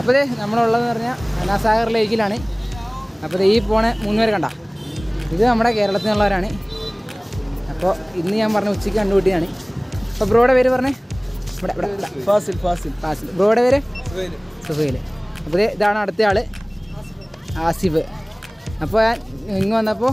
അപ്പോൾ നമ്മളുള്ളതെന്ന് പറഞ്ഞാൽ അനാസാഗർ ലേക്കിലാണ്. അപ്പോൾ ഈ പോണ മൂന്ന് പേര് കണ്ട. ഇത് നമ്മുടെ കേരളത്തിൽ നിന്നുള്ളവരാണ് അപ്പോൾ ഇന്ന് ഞാൻ പറഞ്ഞ ഉച്ചയ്ക്ക് കണ്ടുപിട്ടിയാണ് അപ്പോൾ ബ്രോയുടെ പേര് പറഞ്ഞേ? ഇവിടെ ഇവിടെ. ഫാസിൽ ഫാസിൽ. ഫാസിൽ. ബ്രോയുടെ പേര്? സുഹൈൽ അപ്പോൾ ഇതാണ് അടുത്ത ആൾ ആസിഫ്. അപ്പോൾ ഞാൻ ഇങ്ങ് വന്നപ്പോൾ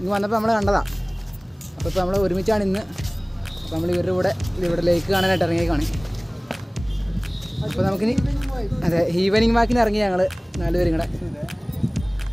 ഇങ്ങ് വന്നപ്പോൾ നമ്മൾ കണ്ടതാണ് അപ്പോൾ ഇപ്പോൾ നമ്മൾ ഒരുമിച്ചാണ് ഇന്ന്. അപ്പോൾ നമ്മൾ ഇവരുടെ കൂടെ ഇവിടെ ലേക്ക് കാണാനായിട്ട് ഇറങ്ങിയേക്കാണ് അപ്പോൾ നമുക്കിനി അതെ ഈവനിങ് വാക്കിന് ഇറങ്ങി ഞങ്ങൾ നാലുപേരും കൂടെ.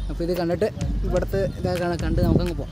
അപ്പോൾ ഇത് കണ്ടിട്ട് ഇവിടുത്തെ ഇതൊക്കെ കണ്ട് നമുക്കങ്ങ് പോവാം.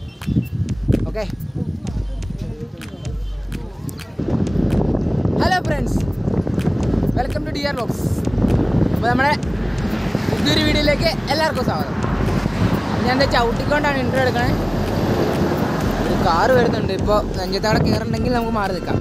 Okay hello friends welcome to dear box അപ്പോൾ നമ്മുടെ പുതിയൊരു വീഡിയോയിലേക്ക് എല്ലാവർക്കും സ്വാഗതം. ഞാൻ എന്താ ചവിട്ടിക്കൊണ്ടാണ് ഇൻട്രോ എടുക്കണേ. ഒരു കാറ് വരുന്നുണ്ട്. ഇപ്പോൾ നെഞ്ചത്തവിടെ കയറുന്നുണ്ടെങ്കിൽ നമുക്ക് മാറി നിൽക്കാം.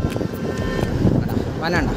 വനണ്ട.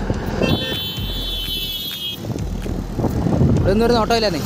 ഇവിടെ ഒന്നും ഒരു നോട്ടമില്ലെന്നേ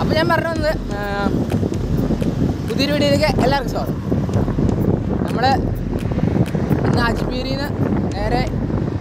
അപ്പോൾ ഞാൻ പറഞ്ഞു വന്നത് പുതിയൊരു വീഡിയോയിലേക്ക് എല്ലാവർക്കും സ്വാഗതം. നമ്മൾ ഇന്ന് അജ്മീരിൽ നിന്ന് നേരെ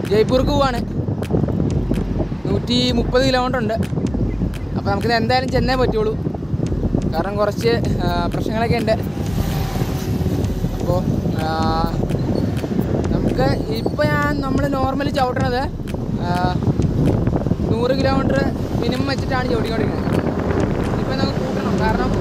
ജയ്പൂർക്ക് പോവാണ്. നൂറ്റി മുപ്പത് കിലോമീറ്റർ ഉണ്ട് അപ്പോൾ നമുക്കിത് എന്തായാലും ചെന്നേ പറ്റുള്ളൂ. കാരണം കുറച്ച് പ്രശ്നങ്ങളൊക്കെ ഉണ്ട്. അപ്പോൾ നമുക്ക് ഇപ്പോൾ ഞാൻ നമ്മൾ നോർമലി ചവിട്ടണത് നൂറ് കിലോമീറ്റർ മിനിമം വെച്ചിട്ടാണ് ചോടിക്കൊണ്ടിരിക്കുന്നത് ഇപ്പം നമുക്ക് കൂട്ടണം. കാരണം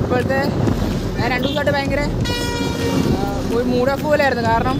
ഇപ്പോഴത്തെ ഞാൻ രണ്ടു ദിവസമായിട്ട് ഭയങ്കര ഒരു മൂഡ് ഓഫ് പോലെയായിരുന്നു കാരണം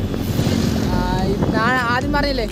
ഞാൻ ആദ്യം പറഞ്ഞില്ലേ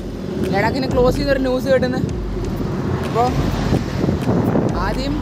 ലഡാക്കിനെ ക്ലോസ് ചെയ്തൊരു ന്യൂസ് കേട്ടെന്ന്. അപ്പോൾ ആദ്യം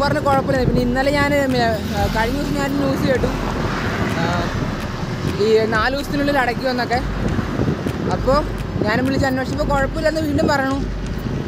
പറഞ്ഞ കുഴപ്പമില്ല പിന്നെ ഇന്നലെ ഞാൻ കഴിഞ്ഞ ദിവസം ഞാൻ ന്യൂസ് കേട്ടു. ഈ നാല് ദിവസത്തിനുള്ളിൽ അടയ്ക്കുമെന്നൊക്കെ. അപ്പോൾ ഞാനും വിളിച്ച് അന്വേഷിച്ചപ്പോൾ കുഴപ്പമില്ലെന്ന് വീണ്ടും പറഞ്ഞു.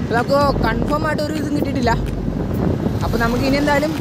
അതൊക്കെ കൺഫേം ആയിട്ട് ഒരു ഇതും കിട്ടിയിട്ടില്ല. അപ്പോൾ നമുക്ക് ഇനി എന്തായാലും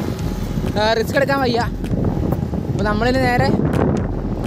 റിസ്ക് എടുക്കാൻ വയ്യ. അപ്പോൾ നമ്മളിന് നേരെ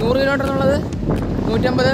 നൂറ് കിലോമീറ്റർ എന്നുള്ളത് നൂറ്റമ്പത്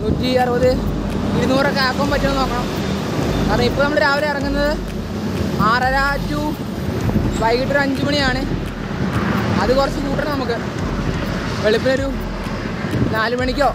നൂറ്റി അറുപത് ഇരുന്നൂറൊക്കെ ആക്കാൻ പറ്റുമെന്ന് നോക്കണം. കാരണം ഇപ്പോൾ നമ്മൾ രാവിലെ ഇറങ്ങുന്നത് ആറര ടു വൈകിട്ട് ഒരു അഞ്ച് മണിയാണ്. അത് കുറച്ച് കൂട്ടണം നമുക്ക്. വെളുപ്പിനൊരു നാല് മണിക്കോ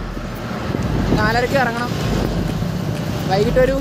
നാലരയ്ക്കോ ഇറങ്ങണം. വൈകിട്ടൊരു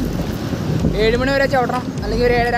ഏഴ് മണി വരെ ചവിടണം അല്ലെങ്കിൽ ഒരു ഏഴര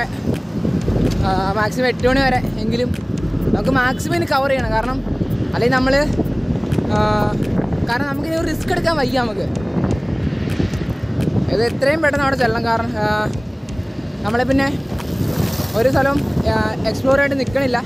മാക്സിമം എട്ട് മണി വരെ എങ്കിലും നമുക്ക് മാക്സിമം ഇനി കവർ ചെയ്യണം. കാരണം അല്ലെങ്കിൽ നമ്മൾ കാരണം നമുക്കിനി ഒരു റിസ്ക് എടുക്കാൻ വയ്യ നമുക്ക്. ഇത് എത്രയും പെട്ടെന്ന് അവിടെ ചെല്ലണം. കാരണം നമ്മളെ പിന്നെ ഒരു സ്ഥലം എക്സ്പ്ലോർ ആയിട്ട് നിൽക്കണില്ല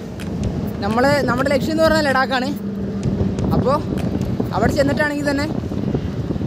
നമ്മൾ നമ്മുടെ ലക്ഷ്യം എന്ന് പറഞ്ഞാൽ ലഡാക്കാണ്. അപ്പോൾ അവിടെ ചെന്നിട്ടാണെങ്കിൽ തന്നെ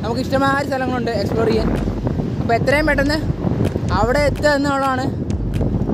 നമുക്ക് ഇഷ്ടമായ സ്ഥലങ്ങളുണ്ട് എക്സ്പ്ലോർ ചെയ്യാൻ. അപ്പോൾ എത്രയും പെട്ടെന്ന് അവിടെ എത്തുക എന്നുള്ളതാണ്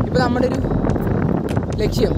ഇപ്പോൾ നമ്മുടെ ഒരു ലക്ഷ്യം.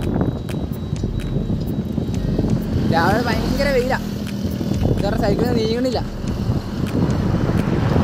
രാവിലെ ഭയങ്കര വെയിലാണ് വേറെ സൈക്കിളിൽ നീങ്ങണില്ല.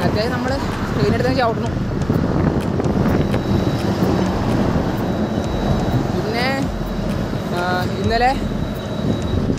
അത്യാവശ്യം നമ്മൾ സ്ക്രീൻ എടുത്ത് ചവിട്ടണം പിന്നെ ഇന്നലെ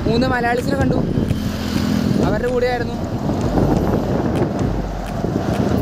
മൂന്ന് മലയാളീസിനെ കണ്ടു. അവരുടെ കൂടെയായിരുന്നു.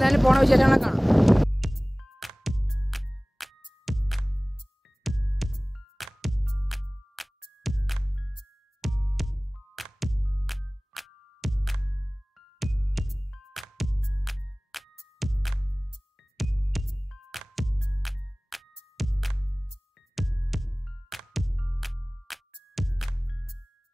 നമുക്ക് എന്തായാലും പോണ വിശേഷങ്ങളൊക്കെ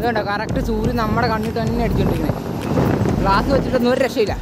ഇതുണ്ടോ കറക്റ്റ് സൂര്യൻ നമ്മുടെ കണ്ണിൽ തന്നെ അടിച്ചുകൊണ്ടിരിക്കുന്നത് ഗ്ലാസ് വെച്ചിട്ടൊന്നും ഒരു രക്ഷയില്ല.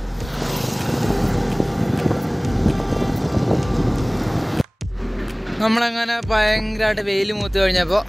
നമ്മളങ്ങനെ ഭയങ്കരമായിട്ട് വെയിൽ മൂത്ത് കഴിഞ്ഞപ്പോൾ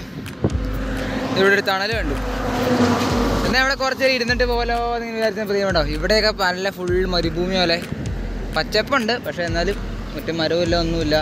ഇവിടെ ഒരു തണൽ കണ്ടു. എന്നാൽ ഇവിടെ കുറച്ച് ഇരുന്നിട്ട് പോലോ എന്ന് വിചാരിച്ച പ്രിയമുണ്ടോ ഇവിടെയൊക്കെ നല്ല ഫുൾ മരുഭൂമി പോലെ. പച്ചപ്പുണ്ട് പക്ഷേ എന്നാലും മറ്റു മരവുമില്ല ഒന്നുമില്ല.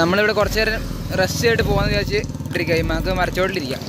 നമ്മളിവിടെ കുറച്ച് നേരം റെസ്റ്റ് ആയിട്ട് പോകാമെന്ന് വിചാരിച്ച് ഇട്ടിരിക്കുക നമുക്ക് മരച്ചോട്ടിലിരിക്കാം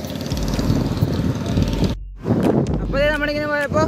അപ്പോൾ ഇതേ നമ്മളിങ്ങനെ പോയപ്പോൾ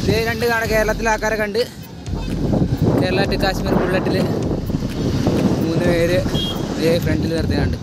ഇതേ രണ്ട് കാണാം കേരളത്തിലെ ആൾക്കാരെ കണ്ട്. കേരള ടു കാശ്മീർ ബുള്ളറ്റിൽ മൂന്ന് പേര് ഇതേ ഫ്രണ്ടിൽ നിർത്തിയാണ്ട്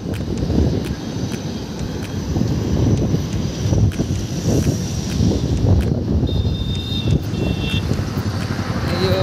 അയ്യോ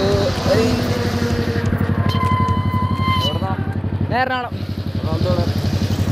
എറണാകുളം.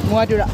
മൂവാറ്റുപുഴ.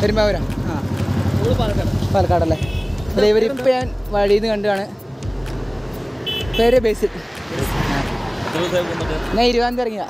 പെരുമ്പാവൂര. പാലക്കാടല്ലേ? ഡ്രൈവർ ഇവരിപ്പോൾ ഞാൻ വഴിയിൽ നിന്ന് കണ്ടാണ്. പേര് ബേസിൽ. ഞാൻ ഇരുപതാം തീയതി ഇറങ്ങിയ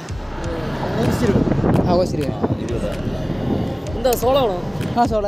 ആഘോഷിരി എന്താ സോളാണോ ആ സോള.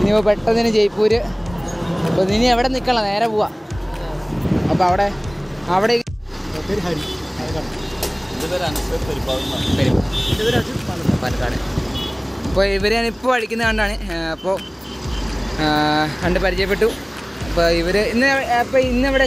ഇനിയിപ്പോൾ പെട്ടെന്ന് ഇനി ജയ്പൂര്. അപ്പോൾ ഇനി എവിടെ നിൽക്കണം നേരെ പോവാ. അപ്പോൾ അവിടെ അവിടെ പാലക്കാട്. അപ്പോൾ ഇവർ ഞാനിപ്പോൾ പഠിക്കുന്ന കണ്ടാണ്. അപ്പോൾ കണ്ട് പരിചയപ്പെട്ടു. അപ്പോൾ ഇവർ ഇന്ന് അപ്പോൾ ഇന്ന് ഇവിടെ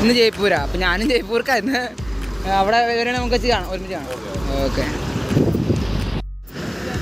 ഇന്ന് ജയ്പൂരാണ് അപ്പോൾ ഞാനും ജയ്പൂർക്കായിരുന്നു അവിടെ ഇവരെ നമുക്ക് വെച്ച് കാണാം. ഒരുമിച്ച് കാണാം. ഓക്കെ.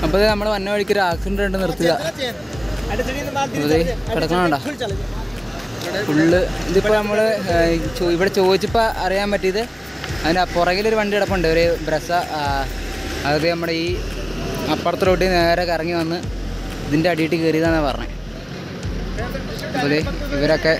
അപ്പോൾ നമ്മൾ വന്ന വഴിക്ക് ഒരു ആക്സിഡന്റ് ഉണ്ട് നിർത്തുക കിടക്കണോണ്ട? ഫുള്ള് ഇതിപ്പോൾ നമ്മൾ ഇവിടെ ചോദിച്ചപ്പോൾ അറിയാൻ പറ്റിയത് അതിന്റെ പുറകിലൊരു വണ്ടി കിടപ്പുണ്ട്. ഒരു ബ്രസ അത് നമ്മുടെ ഈ അപ്പുറത്തെ റോട്ടിൽ നേരെ കറങ്ങി വന്ന് ഇതിൻ്റെ അടിയിട്ട് കയറിയതാണെന്നാണ് പറഞ്ഞത് അപ്പോൾ ദേ ഇവരൊക്കെ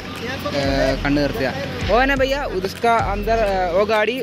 ഏ, കണ്ടു നിർത്തുക ഓ എന്നാ ഭയ്യ ഉസ്ക അന്തർ ഏ, ഓ ഗാഡി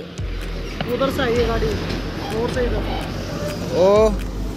उधर से आई ये गाड़ी रोड से इधर ओ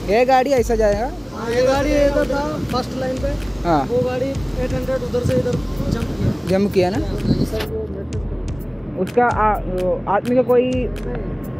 ये गाड़ी ऐसा जाएगा हाँ ये गाड़ी इधर था फर्स्ट लाइन पे हाँ वो गाड़ी 800 उधर से इधर जंप किया जम किया ना ये सर वो मेट्रो उसका आ, वो आदमी का कोई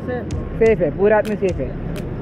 से सेफ है पूरा आदमी सेफ है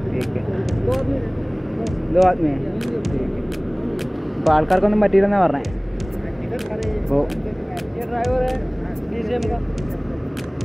ठीक है ഇപ്പൊ അപ്പോൾ ആൾക്കാർക്കൊന്നും പറ്റിയില്ലെന്നാ പറഞ്ഞേ. അപ്പോൾ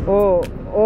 ഓ ഓ.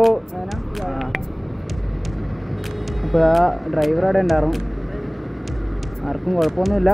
അപ്പോൾ ആ ഡ്രൈവർ അവിടെ ഉണ്ടായിരുന്നു. ആർക്കും കുഴപ്പമൊന്നുമില്ല.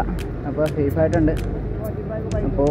അപ്പോൾ സേഫായിട്ടുണ്ട് അപ്പോൾ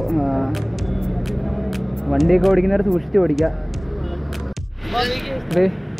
വണ്ടിയൊക്കെ ഓടിക്കുന്നവരെ സൂക്ഷിച്ച് ഓടിക്കുക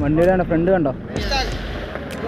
വണ്ടിയുടെ ഫ്രണ്ട് കണ്ടോ?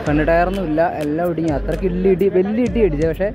ഫ്രണ്ട് ടയറൊന്നും ഇല്ല. എല്ലാം ഇടിഞ്ഞു അത്രയ്ക്ക് ഇല്ലി ഇടി വലിയ ഇടി ഇടിച്ചത് പക്ഷേ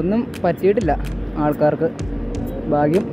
ഒന്നും പറ്റിയിട്ടില്ല ആൾക്കാർക്ക്. ഭാഗ്യം.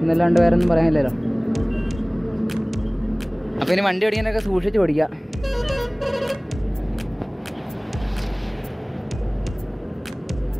എന്നല്ലാണ്ട് വേറെ ഒന്നും പറയാനില്ലല്ലോ. അപ്പോൾ ഇനി വണ്ടി ഓടിക്കാനൊക്കെ സൂക്ഷിച്ച് ഓടിക്കുക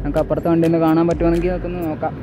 നമുക്ക് അപ്പുറത്തെ വണ്ടി ഒന്ന് കാണാൻ പറ്റുവാണെങ്കിൽ നമുക്കൊന്ന് നോക്കാം.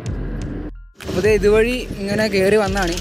അപ്പോൾ ഇത് ഇതുവഴി ഇങ്ങനെ കയറി വന്നാണ്.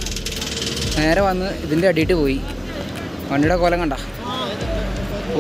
നേരെ വന്ന് ഇതിന്റെ അടിയിട്ട് പോയി. വണ്ടിയുടെ കോലം കണ്ട.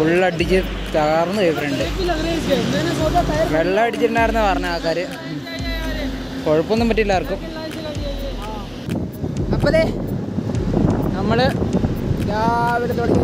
ഫുള്ളടിച്ച് തകർന്നു പോയിട്ടുണ്ട് വെള്ളം അടിച്ചിട്ടുണ്ടായിരുന്ന പറഞ്ഞ ആൾക്കാര്. കുഴപ്പമൊന്നും പറ്റില്ല ആർക്കും. അപ്പതേ നമ്മൾ രാവിലെ തുടങ്ങി.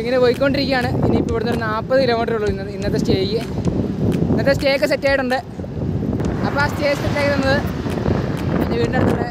ഇങ്ങനെ പോയിക്കൊണ്ടിരിക്കുകയാണ്. ഇനിയിപ്പോ ഇവിടുന്ന് ഒരു നാൽപ്പത് കിലോമീറ്റർ ഉള്ളൂ ഇന്ന് ഇന്നത്തെ സ്റ്റേക്ക് ഇന്നത്തെ സ്റ്റേ ഒക്കെ സെറ്റ് ആയിട്ടുണ്ട്. അപ്പൊ ആ സ്റ്റേ സെറ്റ് ആയി തന്നത് എന്റെ വീടിന്റെ അടുത്തുള്ള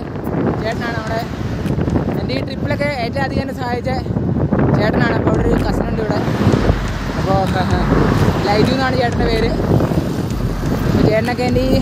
ചേട്ടനാണ് അവിടെ. എന്റെ ഈ ട്രിപ്പിലൊക്കെ ഏറ്റവും അധികം എന്നെ സഹായിച്ച ചേട്ടനാണ് അപ്പോൾ അവിടെ ഒരു കസൻ ഉണ്ട് ഇവിടെ. അപ്പോൾ ലൈജു എന്നാണ് ചേട്ടന്റെ പേര്. ചേട്ടനൊക്കെ എന്റെ ഈ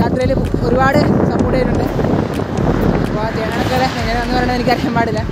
യാത്രയിൽ ഒരുപാട് സപ്പോർട്ട് ചെയ്തിട്ടുണ്ട്. അപ്പോൾ ആ ചേട്ടനൊക്കെ എങ്ങനെയാണെന്ന് എനിക്ക് എനിക്കറിയാൻ പാടില്ല.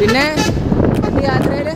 പിന്നെ എന്റെ യാത്രയിൽ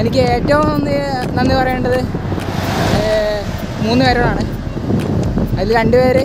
എനിക്ക് ഏറ്റവും നന്ദി നന്ദി പറയേണ്ടത് മൂന്ന് പേരോടാണ്. അതിൽ രണ്ട് പേര്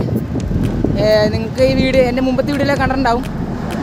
നിങ്ങൾക്ക് ഈ വീഡിയോ എന്റെ മുമ്പത്തെ വീഡിയോയിലൊക്കെ കണ്ടിട്ടുണ്ടാവും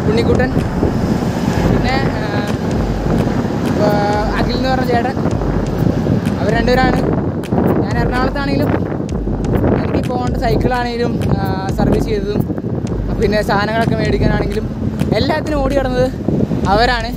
ഉണ്ണിക്കുട്ടൻ പിന്നെ ഏർ, ഇപ്പൊ അഖിൽ എന്ന് പറഞ്ഞ ചേട്ടൻ. അവർ രണ്ടുപേരാണ്. ഞാൻ എറണാകുളത്താണെങ്കിലും എനിക്ക് പോകേണ്ട സൈക്കിളാണെങ്കിലും സർവീസ് ചെയ്തതും പിന്നെ സാധനങ്ങളൊക്കെ മേടിക്കാനാണെങ്കിലും എല്ലാത്തിനും ഓടി കിടന്നത് അവരാണ്.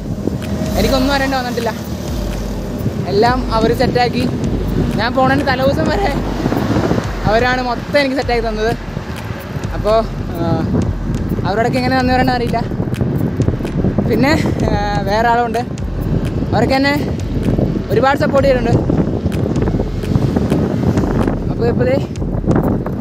എനിക്കൊന്നും അറിയേണ്ട വന്നിട്ടില്ല. എല്ലാം അവർ സെറ്റാക്കി ഞാൻ പോണതിന്റെ തലേദിവസം വരെ അവരാണ് മൊത്തം എനിക്ക് സെറ്റാക്കി തന്നത്. അപ്പോൾ അവരോടൊക്കെ എങ്ങനെ നന്ദി പറയണമെന്ന് അറിയില്ല. പിന്നെ വേറെ ആളുണ്ട്. അവരൊക്കെ എന്നെ ഒരുപാട് സപ്പോർട്ട് ചെയ്തിട്ടുണ്ട് അപ്പോൾ ഇപ്പോൾ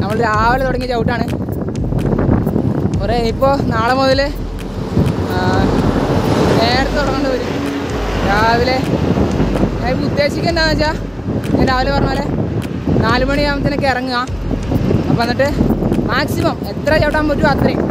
നമ്മൾ രാവിലെ തുടങ്ങിയ ചവിട്ടാണ്. കുറേ ഇപ്പോൾ നാളെ മുതൽ നേരത്തെ തുടങ്ങേണ്ടി വരും. രാവിലെ ഞാൻ ഇപ്പോൾ ഉദ്ദേശിക്കുന്നത് എന്താണെന്ന് വെച്ചാൽ ഞാൻ രാവിലെ പറഞ്ഞാൽ നാല് മണിയാകുമ്പോഴത്തേനൊക്കെ ഇറങ്ങുക. അപ്പോൾ എന്നിട്ട് മാക്സിമം എത്ര ചവിട്ടാൻ പറ്റുമോ അത്രയും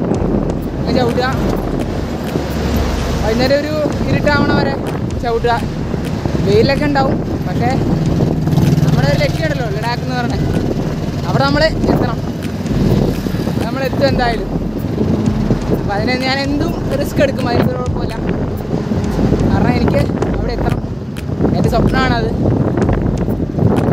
ചവിട്ടുക. വൈകുന്നേരം ഒരു ഇരുട്ടാവണ വരെ ചവിട്ടുക. വെയിലൊക്കെ ഉണ്ടാവും. പക്ഷേ നമ്മുടെ ഒരു ലക്ഷ്യമുണ്ടല്ലോ ലഡാക്ക് എന്ന് പറഞ്ഞാൽ. അവിടെ നമ്മൾ എത്തണം. നമ്മൾ എത്തും എന്തായാലും. അപ്പം അതിന് ഞാൻ എന്തും റിസ്ക് എടുക്കും അതിനൊരു കുഴപ്പമില്ല. കാരണം എനിക്ക് അവിടെ എത്തണം. എന്റെ സ്വപ്നമാണത്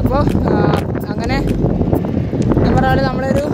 അപ്പോൾ അങ്ങനെ ഞാൻ പറഞ്ഞ നമ്മളൊരു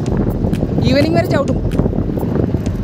ഈവനിങ് വരെ ചവിട്ടും.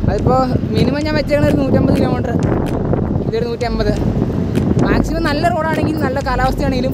അതിപ്പോൾ മിനിമം ഞാൻ വെച്ചേക്കണ ഒരു നൂറ്റമ്പത് കിലോമീറ്റർ ഇതൊരു നൂറ്റമ്പത്. മാക്സിമം നല്ല റോഡാണെങ്കിലും നല്ല കാലാവസ്ഥയാണെങ്കിലും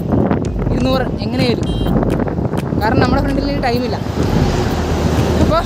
ഇരുന്നൂറ് എങ്ങനെയായാലും കാരണം നമ്മുടെ ഫ്രണ്ടിൽ ടൈമില്ല അപ്പോൾ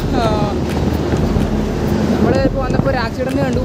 നമ്മൾ ഇപ്പോൾ വന്നപ്പോൾ ഒരു ആക്സിഡന്റ് കണ്ടു.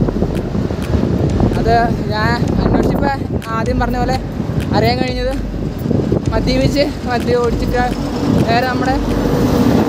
അത് ഞാൻ അന്വേഷിച്ചപ്പോൾ ആദ്യം പറഞ്ഞ പോലെ അറിയാൻ കഴിഞ്ഞത് മദ്യപിച്ച് മദ്യം ഓടിച്ചിട്ട് നേരെ നമ്മുടെ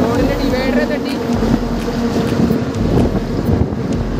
റോഡിന്റെ ഡിവൈഡറെ തട്ടി.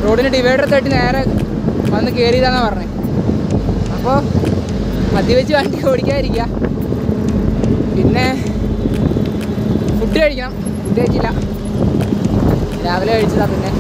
റോഡിന്റെ ഡിവൈഡറെ തട്ടി നേരെ വന്ന് കയറിയതാണെന്നാണ് പറഞ്ഞത് അപ്പോൾ മദ്യവെച്ച് വണ്ടി ഓടിക്കാതിരിക്കുക പിന്നെ ഫുഡ് കഴിക്കണം. ഫുഡ് കഴിച്ചില്ല. രാവിലെ കഴിച്ചതാ പിന്നെ.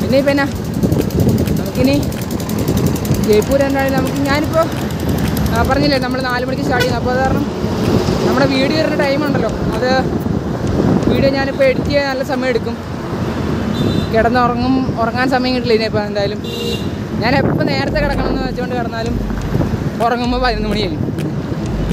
പിന്നെ ഇപ്പം എന്നാ? നമുക്കിനി ജയ്പൂർ എന്തായാലും നമുക്ക് ഞാനിപ്പോൾ പറഞ്ഞില്ലേ നമ്മൾ നാല് മണിക്ക് സ്റ്റാർട്ട് ചെയ്യുന്നത്. അപ്പോൾ കാരണം നമ്മുടെ വീഡിയോ വരുന്ന ടൈമുണ്ടല്ലോ അത് വീഡിയോ ഞാനിപ്പോൾ എഡിറ്റ് ചെയ്യാൻ നല്ല സമയം എടുക്കും. കിടന്നുറങ്ങും ഉറങ്ങാൻ സമയം കിട്ടില്ല ഇനിയിപ്പോൾ എന്തായാലും. ഞാൻ എപ്പോൾ നേരത്തെ കിടക്കണമെന്ന് വെച്ചുകൊണ്ട് കിടന്നാലും ഉറങ്ങുമ്പോൾ പതിനൊന്ന് മണി കഴിയും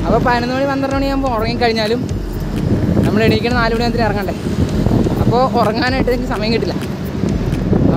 അപ്പോൾ പതിനൊന്ന് മണി പന്ത്രണ്ട് മണിയാകുമ്പോൾ ഉറങ്ങിക്കഴിഞ്ഞാലും നമ്മൾ എണീക്കണം നാല് അതിന് ഇറങ്ങണ്ടേ? അപ്പോൾ ഉറങ്ങാനായിട്ട് എനിക്ക് സമയം കിട്ടില്ല.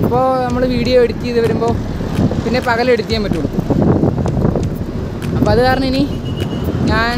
അപ്പോൾ നമ്മൾ വീഡിയോ എഡിറ്റ് ചെയ്ത് വരുമ്പോൾ പിന്നെ പകൽ എഡിറ്റ് ചെയ്യാൻ പറ്റുള്ളൂ. അപ്പോൾ അത് കാരണം ഇനി ഞാൻ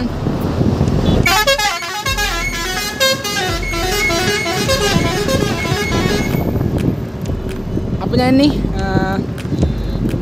അപ്പോൾ ഞാൻ ഇനി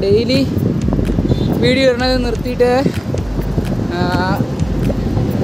ഡെയിലി വീഡിയോ ഇടണത് നിർത്തിയിട്ട്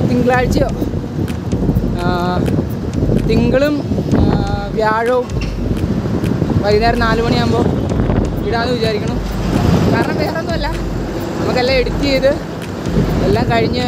തിങ്കളാഴ്ചയോ തിങ്കളും വ്യാഴവും വൈകുന്നേരം നാല് മണിയാകുമ്പോൾ ഇടാമെന്ന് വിചാരിക്കണം കാരണം വേറെ ഒന്നുമല്ല നമുക്കെല്ലാം എഡിറ്റ് ചെയ്ത് എല്ലാം കഴിഞ്ഞ്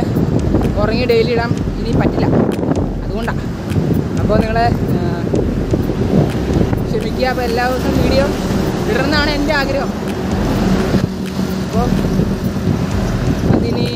ഉറങ്ങി ഡെയിലി ഇടാൻ ഇനി പറ്റില്ല. അതുകൊണ്ടാണ് അപ്പോൾ നിങ്ങളെ ക്ഷമിക്കുക. അപ്പോൾ എല്ലാ ദിവസവും വീഡിയോ ഇടണമെന്നാണ് എന്റെ ആഗ്രഹം. അപ്പോൾ അതിന്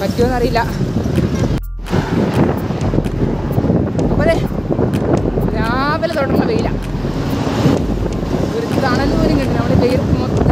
പറ്റുമെന്നറിയില്ല അപ്പോൾ അതെ രാവിലെ തുടങ്ങുന്ന വെയില. ഒരു തണൽ പോലും നമ്മുടെ വെയിലത്ത് മൊത്തം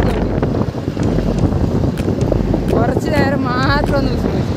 കുറച്ച് നേരം മാത്രം ഒന്ന് വിശ്രമിച്ചു.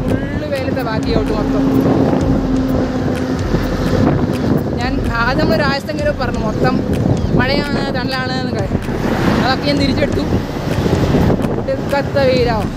ഫുള്ള് വെയിലത്തെ ബാക്കിയോട്ട് മൊത്തം. ഞാൻ ആദ്യം നമ്മൾ രാജസ്ഥാൻ പറഞ്ഞു. മൊത്തം മഴയാണ് തണലാണ് എന്നൊക്കെ അതൊക്കെ ഞാൻ തിരിച്ചെടുത്തു. വെയിലാവും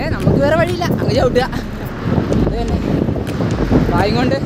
ഏ നമുക്ക് വേറെ വഴിയില്ല. അങ്ങ് ചവിട്ടുക. അത് തന്നെ. വായും കൊണ്ട്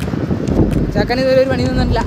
ചക്കൻ ഇതുവരെ ഒരു പണി നിന്നിട്ടില്ല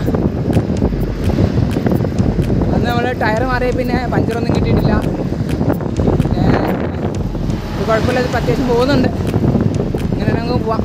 അന്ന് നമ്മൾ ടയർ മാറിയ പിന്നെ പഞ്ചറൊന്നും കിട്ടിയിട്ടില്ല. കുഴപ്പമില്ല അത്യാവശ്യം പോകുന്നുണ്ട്. ഇങ്ങനെ അങ്ങ് പോവാം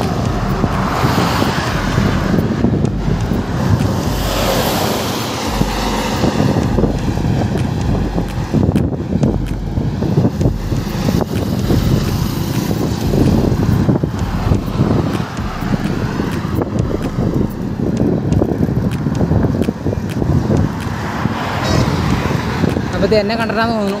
അപ്പോഴത്തെ എന്നെ കണ്ടിട്ടാന്ന് തോന്നുന്നു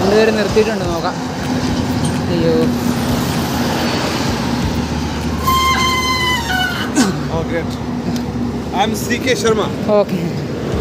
രണ്ടുപേരും നിർത്തിയിട്ടുണ്ട് നോക്കാം അയ്യോ Oh, great. I'm CK Sharma, okay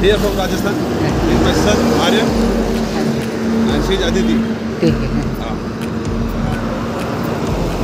here from Rajasthan. With my son Aryan and she's Aditi. ठीक है Ah.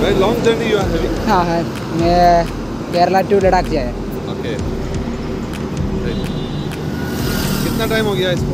Very long journey you are having. हाँ हाँ मैं केरला टू लद्दाख जाए Okay. Right. कितना टाइम हो गया इसको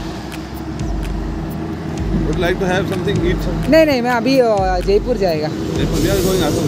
Would like to have something eat something? नहीं नहीं मैं अभी जयपुर जाएगा Jaipur we are going also.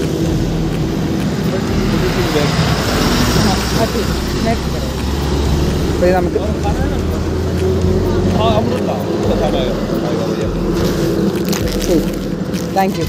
Thank you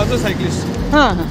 also cyclist. हाँ हाँ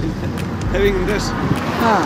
having interest. हाँ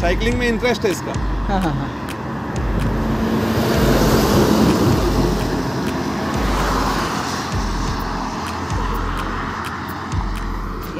साइकिलिंग में इंटरेस्ट है इसका हाँ हाँ हाँ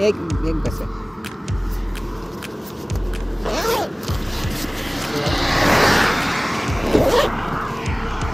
एक एक बस है।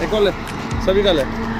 एक और ले सभी का ले।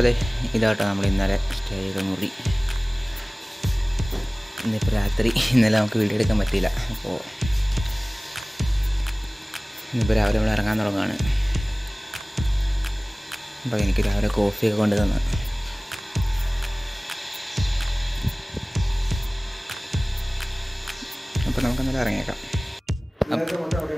അപ്പോൾ ദേ ഇതാട്ടോ നമ്മൾ ഇന്നലെ സ്റ്റേ ചെയ്ത മുറി. ഇന്നിപ്പോൾ രാത്രി ഇന്നലെ നമുക്ക് വീഡിയോ എടുക്കാൻ പറ്റിയില്ല. അപ്പോൾ ഇന്നിപ്പോൾ രാവിലെ നമ്മൾ ഇറങ്ങാൻ തുടങ്ങുകയാണ്. അപ്പോൾ എനിക്ക് രാവിലെ കോഫിയൊക്കെ കൊണ്ട് തന്നു. അപ്പോൾ നമുക്ക് ഇന്നലെ ഇറങ്ങിയേക്കാം.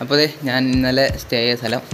അപ്പോൾ അതെ ഞാൻ ഇന്നലെ സ്റ്റേ ചെയ്ത സ്ഥലം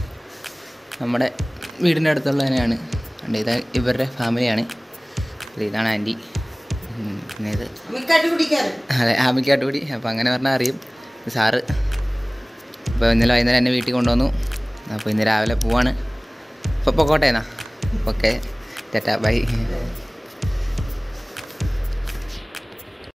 നമ്മുടെ വീടിന്റെ അടുത്തുള്ള തന്നെയാണ്. ഉണ്ട് ഇത് ഇവരുടെ ഫാമിലിയാണ് ഇത് ഇതാണ് ആന്റി. പിന്നെ ഇത് അതെ ആമിക്കാട്ടുകൂടി അപ്പോൾ അങ്ങനെ പറഞ്ഞാൽ അറിയും. സാറ് അപ്പോൾ ഇന്നലെ വൈകുന്നേരം എന്നെ വീട്ടിൽ കൊണ്ടുവന്നു. അപ്പോൾ ഇന്ന് രാവിലെ പോവാണ്. അപ്പോൾ പൊക്കോട്ടെ എന്നാ. ഓക്കെ. ചേട്ടാ ബൈ.